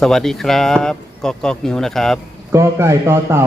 สวัสดีครับกอกกนิวนะครับกอไก่ต่อเต่า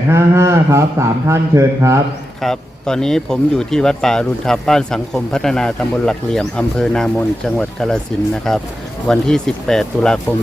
9855 ครับสามท่านเชิญครับ ครับ ตอนนี้ผมอยู่ที่วัดป่าอรุณธรรมบ้านสังคมพัฒนาตำบลหลักเหลี่ยมอำเภอนามนจังหวัดกาฬสินธุ์นะครับ วันที่ 18 ตุลาคม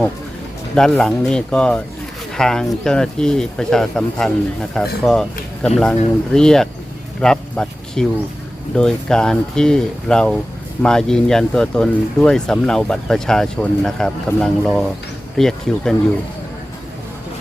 2566 ด้านหลังนี่ก็ทางเจ้าหน้าที่ประชาสัมพันธ์นะครับ ก็กำลังเรียกรับบัตรคิว โดยการที่เรา มายืนยันตัวตนด้วยสำเนาบัตรประชาชนนะครับกำลังรอเรียกคิวกันอยู่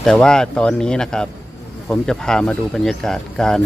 แต่ว่าตอนนี้นะครับ ผมจะพามาดูบรรยากาศการ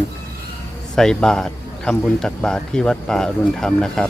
ใส่บาตรทำบุญตักบาตรที่วัดป่าอรุณธรรมนะครับ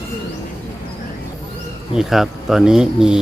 นี่ครับ ตอนนี้มี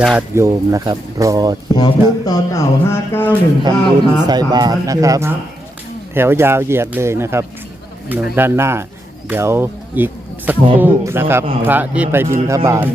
ญาติโยมนะครับ รอขที่อจะ พึ่งต่อเต่า5919ทำบุญครับใส่บาตรนะครับสามท่าเชิญแถวยาวเหยียดเลยนะครับ ด้านหน้า เดี๋ยวอีกสักครู่นะครับ พระที่ไปบิณฑบาต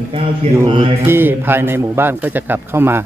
อยู่ที่ภายในหมู่บ้านก็จะกลับเข้ามา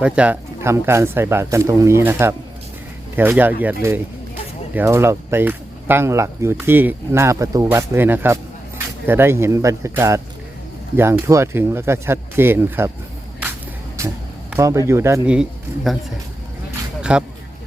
ก็จะทำการใส่บาตรกันตรงนี้นะครับ แถวยาวเหยียดเลย เดี๋ยวเราไปตั้งหลักอยู่ที่หน้าประตูวัดเลยนะครับ จะได้เห็นบรรยากาศอย่างทั่วถึงแล้วก็ชัดเจนครับพร้อมไปอยู่ด้านนี้ด้านแสงครับ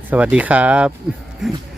สวัสดีครับ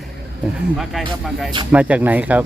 มาไกลครับมาไกลครับมาจากไหนครับ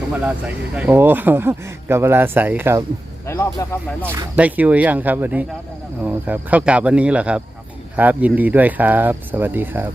กำมะลาใส่ใกล้โอ้ กับบลาใสครับหลายรอบแล้วครับหลายรอบแล้วได้คิวหรือยังครับวันนี้แล้วแล้วแล้วโอ้ครับเข้ากราบวันนี้เหรอครับ ครับผม ครับยินดีด้วยครับ สวัสดีครับ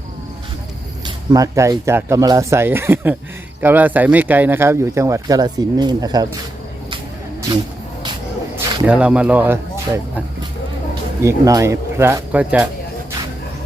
มาไกลจากกำมะลาใสกำมะลาใสไม่ไกลนะครับ อยู่จังหวัดกาฬสินธุ์นี่นะครับนี่เดี๋ยวเรามารอใส่บาตรอีกหน่อยพระก็จะ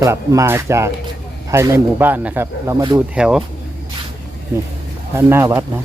กลับมาจากภายในหมู่บ้านนะครับ เรามาดูแถวนี่ด้านหน้าวัดนะ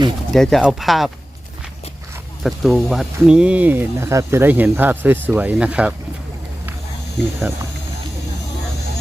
นี่เดี๋ยวจะเอาภาพประตูวัดนี้นะครับ จะได้เห็นภาพสวยๆนะครับ นี่ครับ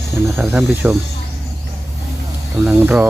เห็นไหมครับท่านผู้ชมกำลังรอ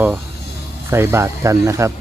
ใส่บาตรกันนะครับ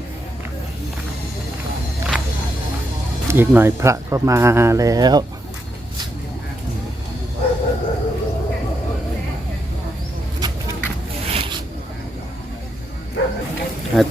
อีกหน่อยพระก็มาแล้ว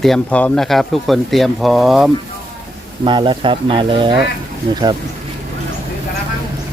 เตรียมพร้อมนะครับ ทุกคนเตรียมพร้อมมาแล้วครับ มาแล้วนี่ครับ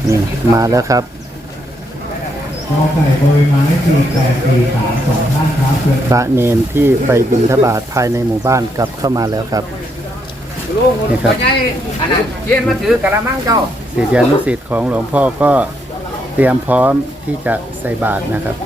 นี่มาแล้วครับกอไก่โดยไม้4843สองท่านครับเชิญพระเนนที่ไปบิณฑบาตภายในหมู่บ้านกลับเข้ามาแล้วครับลุงนี่ครับพ่อใหญ่อันนั้นเย็นมาถือกะละมังเจ้าศิษยานุศิษย์ของหลวงพ่อก็เตรียมพร้อมที่จะใส่บาตรนะครับ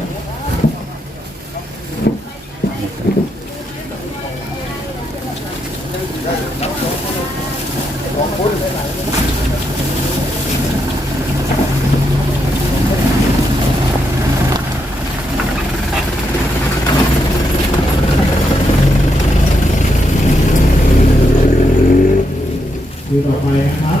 คือต่อไปนะครับ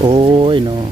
โอ้ยเนาะ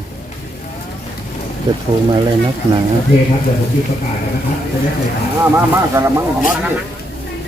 จะโทรมาอะไรนักหนาโอเคครับ เดี๋ยวผมปิดประกาศแล้วนะครับ จะได้ใส่บาตรมามามากระมังของมาที่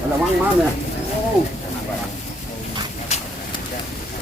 กระมังมาเนี่ยโอ้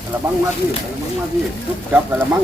กระมังมาที่กระมังมาที่ทุบจับกระมัง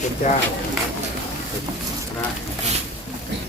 เป็นเจ้าพร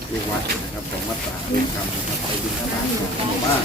ะที่วัดนะครับของวัดป่าเรือนคำนะครับไปบินทบาทของหมู่บ้าน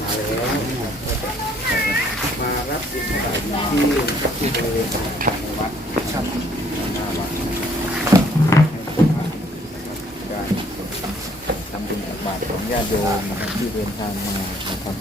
มาแล้วนะครับก็จะมารับบิณฑบาตที่ที่บริเวณภายในวัดครับหน้าวัดการทำบุญตักบาตรของญาติโยมนะครับที่เดินทางมานะครับ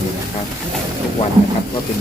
นี่นะครับทุกวันนะครับก็เป็น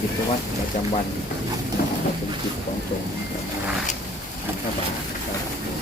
กิจวัตรประจำวันนะครับเป็นกิจของสงฆ์นะครับ มาบิณฑบาตนะครับ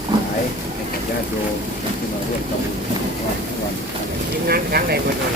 ขายให้กับญาติโยมที่มาร่วมทำบุญวันทุกวันอะไรทีมงานครั้งใดมาเลย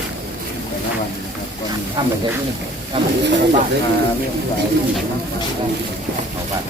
แต่ละวันนะครับก็มีทำเหมือนกันนี่ทำเหมือนกันบ้านมาเรื่องราวที่มันเขาบ้าน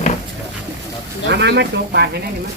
มามามาโจกบาทให้ได้นี่มั้ย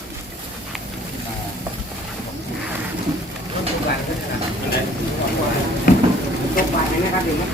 โจกบาทให้นะครับเดี๋ยวมั้ย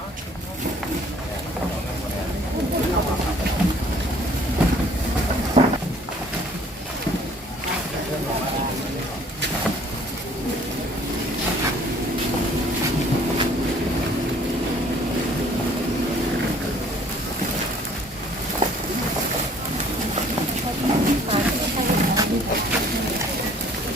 ข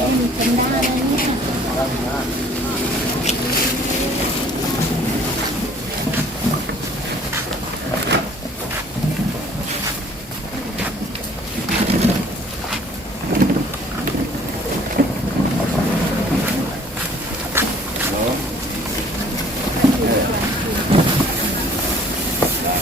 ม่มีคนได้เลยเนี่ย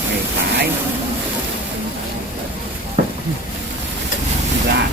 ไม่ขายที่บ้าน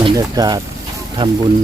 บ รรยากาศทำบุญ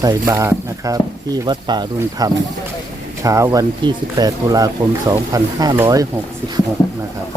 ใส่บาตรนะครับ ที่วัดป่ารุนธรรมเช้าวันที่ 18 ตุลาคม 2566 นะครับ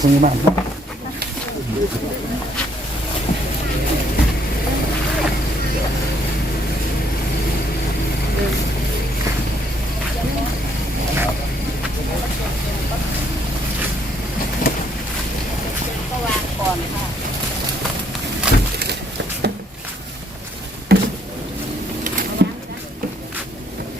ตรงนี้บ้าง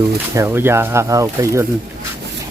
ดูแถวยาวไปจน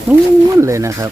นู้นเลยนะครับ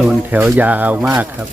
นู่นแถวยาวมากครับ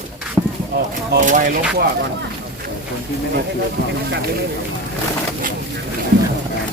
เอาไว้ลงพวกก่อน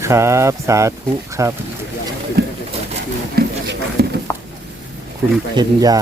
ครับสาธุครับ คุณเพญญา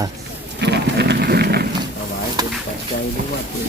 ถวายเป็นปัจจัยหรือว่าเป็น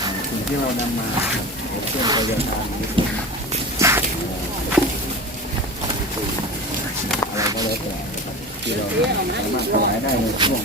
อ่าสิ่งที่เรานำมาครับเป็นเครื่องพยาทานหรื อะไรก็แล้วแต่นะครับที่เราสามารถถวายได้ในช่วง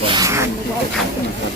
ก่อนที่จะทำนะครับ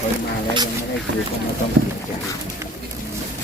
คนมาแล้วยังไม่ได้คือก็มาต้องเสียใจ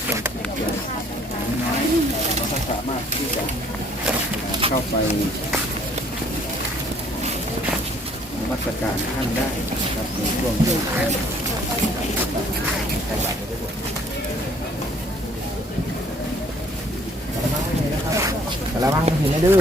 ต้องเสียใจน้อยเราก็สามารถที่จะเข้าไปนมัสการท่านได้นะครับในช่วงที่ท่านก ระมังเห็นไหมดื้อ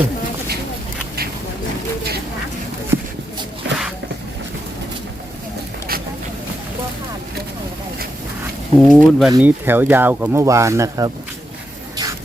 อูวันนี้แถวยาวกว่าเมื่อวานนะครับ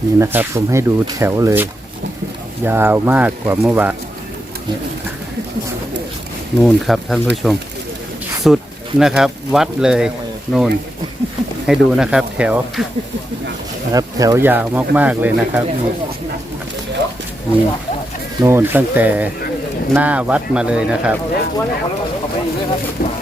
นี่นะครับ ผมให้ดูแถวเลย ยาวมากกว่าเมื่อวานนู่นครับท่านผู้ชม สุดนะครับ วัดเลยนู่น ให้ดูนะครับ แถวนะครับ แถวยาวมากๆเลยนะครับนี่ นี่นู่นตั้งแต่หน้าวัดมาเลยนะครับ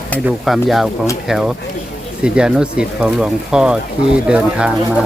ให้ดูความยาวของแถวศิษยานุศิษย์ของหลวงพ่อที่เดินทางมา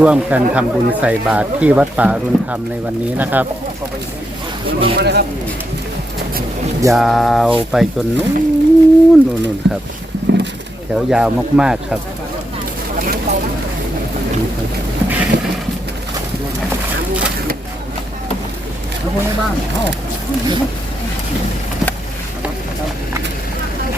ร่วมกันทำบุญใส่บาตรที่วัดป่ารุณธรรมในวันนี้นะครับ ยาวไปจนนู้นนู่นนู่นครับ แถวยาวมากๆครับ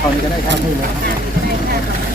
เขาจะได้ทำให้เลย